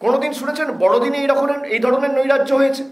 কোনোদিন শুনেছেন বড়দিনে এই রকমের এই ধরনের নৈরাজ্য হয়েছে?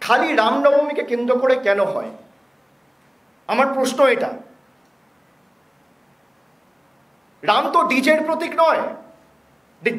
খালি রামনবমীকে কেন্দ্র করে কেন হয়? আমার প্রশ্ন এটা। রাম তো ডিজের প্রতীক নয়।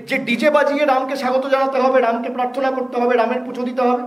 যে ডিজে বাজিয়ে রামকে স্বাগত জানাতে হবে, রামকে প্রার্থনা করতে হবে, রামের পুজো দিতে হবে।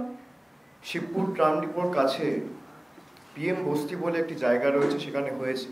শিবপুর রামডিপোর কাছে পিএম বস্তি বলে একটি জায়গা রয়েছে, সেখানে হয়েছে।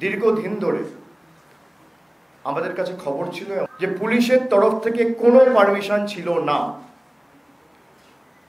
দীর্ঘদিন ধরে আমাদের কাছে খবর ছিল যে পুলিশের তরফ থেকে কোনো পারমিশন ছিল না।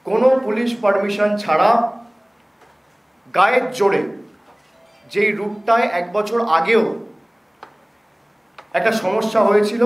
কোনো পুলিশ পারমিশন ছাড়া গায়ের জোরে যেই রুটটায় এক বছর আগেও একটা সমস্যা হয়েছিল,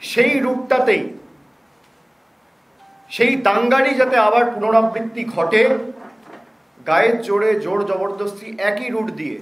সেই রূপটাতেই, সেই দাঙ্গারই যাতে আবার পুনরাবৃত্তি ঘটে গায়ের জোরে জোর জবরদস্তি একই রুট দিয়ে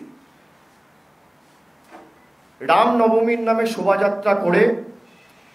রামনবমীর নামে শোভাযাত্রা করে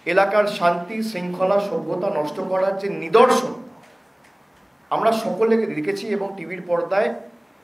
এলাকার শান্তি, শৃঙ্খলা, সভ্যতা নষ্ট করার যে নিদর্শন, আমরা সকলে দেখেছি এবং টিভির পর্দায়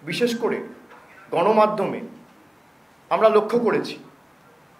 বিশেষ করে গণমাধ্যমে আমরা লক্ষ্য করেছি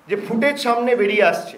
যে ফুটেজ সামনে বেরিয়ে আসছে,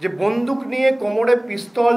যে বন্দুক নিয়ে কোমরে পিস্তল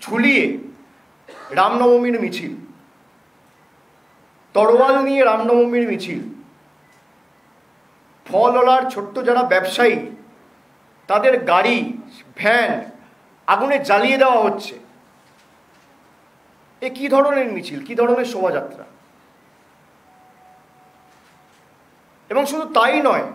ঝুলিয়ে রামনবমীর মিছিল, তরোয়াল নিয়ে রামনবমীর মিছিল ফলওয়ালার ছোট্ট যারা ব্যবসায়ী, তাদের গাড়ি, ভ্যান আগুনে জ্বালিয়ে দেওয়া হচ্ছে। এ কি ধরনের মিছিল? কি ধরনের শোভাযাত্রা? এবং শুধু তাই নয়,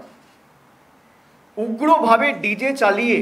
উগ্রভাবে ডিজে চালিয়ে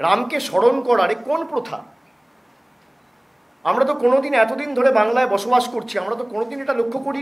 রামকে স্মরণ করার এ কোন প্রথা? আমরা তো কোনোদিন এতদিন ধরে বাংলায় বসবাস করছি, আমরা তো কোনোদিন এটা লক্ষ্য করি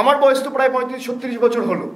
আমার বয়স তো প্রায় পঁয়ত্রিশ, ছত্রিশ বছর হলো।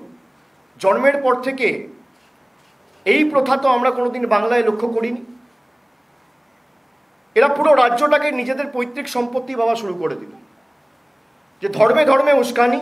জন্মের পর থেকে এই প্রথা তো আমরা কোনোদিন বাংলায় লক্ষ্য করিনি। এরা পুরো রাজ্যটাকে নিজেদের পৈতৃক সম্পত্তি ভাবা শুরু করে দিল। যে ধর্মে ধর্মে উস্কানি,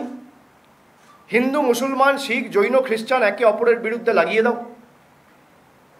হিন্দু, মুসলমান, শিখ, জৈন, খ্রিস্টান একে অপরের বিরুদ্ধে লাগিয়ে দাও।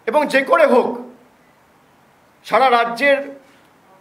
এবং যে করে হোক, সারা রাজ্যের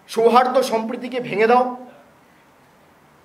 সৌহার্দ্য সম্প্রীতিকে ভেঙে দাও।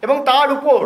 এবং তার উপর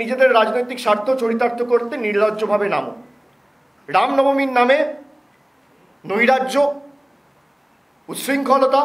নিজেদের রাজনৈতিক স্বার্থ চরিতার্থ করতে নির্লজ্জভাবে নামো। রামনবমীর নামে নৈরাজ্য, উচ্ছৃঙ্খলতা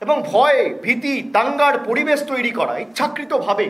এবং ভয়, ভীতি, দাঙ্গার পরিবেশ তৈরি করা ইচ্ছাকৃতভাবে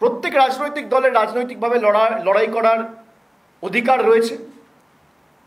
প্রত্যেক রাজনৈতিক দলের রাজনৈতিকভাবে লড়াই লড়াই করার অধিকার রয়েছে।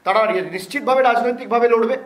তারা নিশ্চিতভাবে রাজনৈতিকভাবে লড়বে।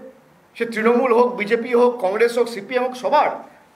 সে তৃণমূল হোক, বিজেপি হোক, কংগ্রেস হোক, সিপিএম হোক, সবার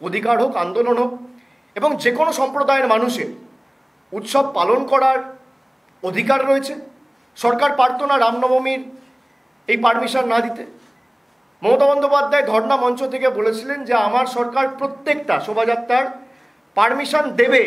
অধিকার হোক, আন্দোলন হোক। এবং যে কোনো সম্প্রদায়ের মানুষের উৎসব পালন করার অধিকার রয়েছে। সরকার পারত না রামনবমীর এই পারমিশন না দিতে। মমতা বন্দ্যোপাধ্যায় ধর্ণা মঞ্চ থেকে বলেছিলেন যে, আমার সরকার প্রত্যেকটা শোভাযাত্রার পারমিশন দেবে,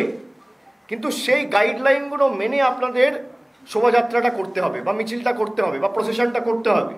কিন্তু সেই গাইডলাইনগুলো মেনে আপনাদের শোভাযাত্রাটা করতে হবে বা মিছিলটা করতে হবে বা প্রসেশনটা করতে হবে।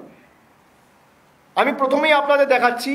আমি প্রথমেই আপনাদের দেখাচ্ছি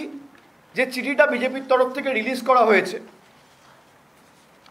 যে চিঠিটা বিজেপির তরফ থেকে রিলিজ করা হয়েছে।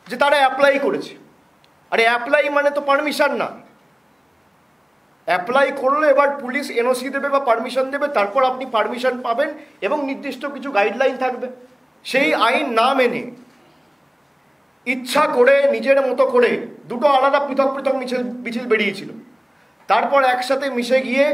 যে তারা অ্যাপ্লাই করেছে। আরে অ্যাপ্লাই মানে তো পারমিশন না। অ্যাপ্লাই করলে, এবার পুলিশ এনওসি দেবে বা পারমিশন দেবে, তারপর আপনি পারমিশন পাবেন এবং নির্দিষ্ট কিছু গাইডলাইন থাকবে। সেই আইন না মেনে, ইচ্ছা করে, নিজের মতো করে দুটো আলাদা পৃথক পৃথক মিছিল মিছিল বেরিয়েছিল। তারপর একসাথে মিশে গিয়ে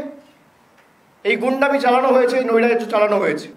এই গুন্ডামি চালানো হয়েছে নৈরাজ্য চালানো হয়েছে।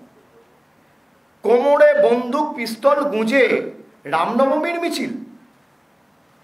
কোমরে বন্দুক, পিস্তল গুঁজে রামনবমীর মিছিল।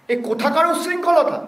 এ কোথাকার উশৃঙ্খলতা?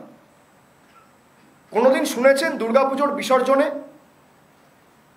কোনোদিন শুনেছেন দুর্গাপুজোর বিসর্জনে?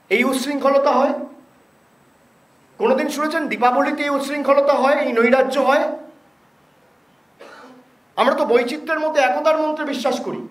এই উশৃঙ্খলতা হয়? কোনোদিন শুনেছেন দীপাবলিতে এই উশৃঙ্খলতা হয়? এই নৈরাজ্য হয়? আমরা তো বৈচিত্র্যের মধ্যে একতার মন্ত্রে বিশ্বাস করি।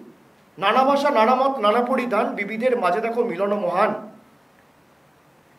নানা ভাষা, নানা মত, নানা পরিধান, বিবিধের মাঝে দেখো মিলন মহান।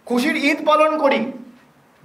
খুশির ঈদ পালন করি।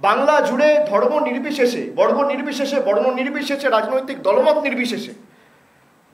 বাংলা জুড়ে ধর্ম নির্বিশেষে, বর্গ নির্বিশেষে, বর্ণ নির্বিশেষে, রাজনৈতিক দলমত নির্বিশেষে।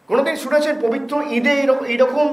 কোনোদিন শুনেছেন পবিত্র ঈদে এইরকম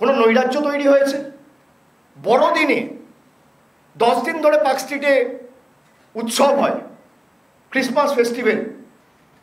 কোনো নৈরাজ্য তৈরি হয়েছে? বড়দিনে, দশ দিন ধরে পার্ক স্ট্রিটে উৎসব হয়, ক্রিসমাস ফেস্টিভ্যাল।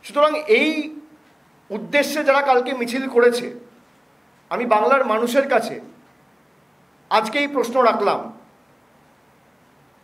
সুতরাং এই উদ্দেশ্যে যারা কালকে মিছিল করেছে, আমি বাংলার মানুষের কাছে আজকে এই প্রশ্ন রাখলাম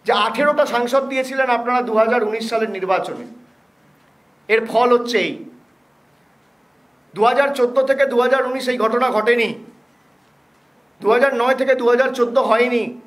যে আঠেরোটা সাংসদ দিয়েছিলেন আপনারা দু হাজার উনিশ সালের নির্বাচনে। এর ফল হচ্ছে এই। দু হাজার চোদ্দ থেকে দু হাজার উনিশ এই ঘটনা ঘটেনি। দু হাজার নয় থেকে দু হাজার চোদ্দ হয়নি।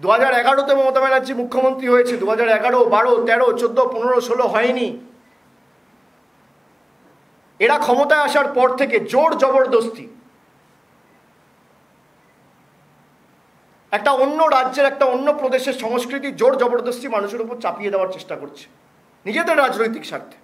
দু হাজার এগারোতে মমতা ব্যানার্জি মুখ্যমন্ত্রী হয়েছে। দু হাজার এগারো, বারো, তেরো, চোদ্দ, পনেরো, ষোলো হয়নি। এরা ক্ষমতায় আসার পর থেকে জোর জবরদস্তি। একটা অন্য রাজ্যের, একটা অন্য প্রদেশের সংস্কৃতি জোর জবরদস্তি মানুষের উপর চাপিয়ে দেওয়ার চেষ্টা করছে। নিজেদের রাজনৈতিক স্বার্থে।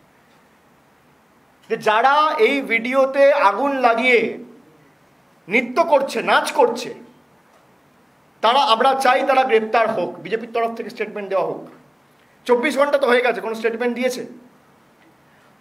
যে যারা এই ভিডিওতে আগুন লাগিয়ে নৃত্য করছে, নাচ করছে, তারা, আমরা চাই তারা গ্রেপ্তার হোক। বিজেপির তরফ থেকে স্টেটমেন্ট দেওয়া হোক। চব্বিশ ঘণ্টা তো হয়ে গেছে, কোনো স্টেটমেন্ট দিয়েছে?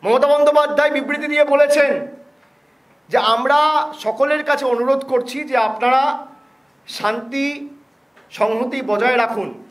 মমতা বন্দ্যোপাধ্যায় বিবৃতি দিয়ে বলেছেন যে, আমরা সকলের কাছে অনুরোধ করছি যে, আপনারা শান্তি সংহতি বজায় রাখুন।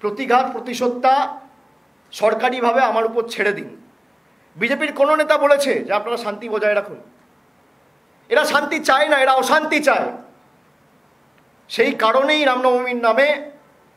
প্রতিঘাত প্রতিশোধটা সরকারিভাবে আমার উপর ছেড়ে দিন। বিজেপির কোনো নেতা বলেছে যে আপনারা শান্তি বজায় রাখুন। এরা শান্তি চায় না, এরা অশান্তি চায়। সেই কারণেই রামনবমীর নামে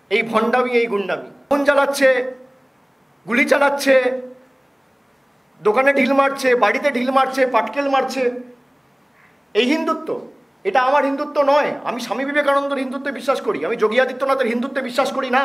এই ভণ্ডামি, এই গুন্ডামি। ফোন চালাচ্ছে, গুলি চালাচ্ছে, দোকানে ঢিল মারছে, বাড়িতে ঢিল মারছে, পাটকেল মারছে। এই হিন্দুত্ব। এটা আমার হিন্দুত্ব নয়। আমি স্বামী বিবেকানন্দর হিন্দুত্বে বিশ্বাস করি। আমি যোগী আদিত্যনাথের হিন্দুত্বে বিশ্বাস করি না।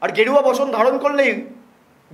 আর গেরুয়া বসন ধারণ করলেই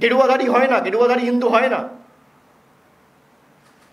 গেরুয়াধারী হয় না, গেরুয়াধারী হিন্দু হয় না।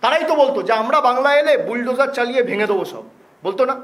তারাই তো বলতো যে আমরা বাংলা এলে বুলডোজার চালিয়ে ভেঙে দেবো সব। বলতো না?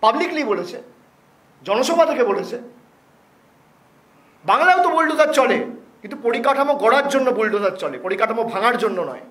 পাবলিকলি বলেছে, জনসভা থেকে বলেছে বাংলায় তো বুলডোজার চলে। কিন্তু পরিকাঠামো গড়ার জন্য বুলডোজার চলে পরিকাঠামো ভাঙার জন্য নয়।